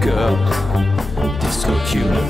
girl, disco tuner,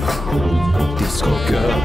disco girl,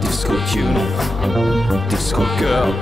disco tuner, disco girl,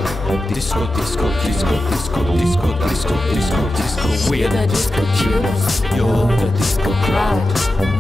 disco, disco, disco, disco, disco, disco, disco, disco. We're the disco tuners, you're the disco crowd.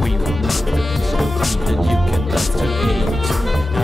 We will move the disco and you can dance to.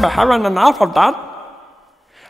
been having enough of that.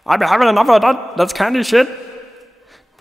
I've been having enough of that. That's candy shit.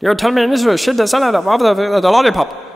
You're telling me this is shit that's selling above the, the lollipop.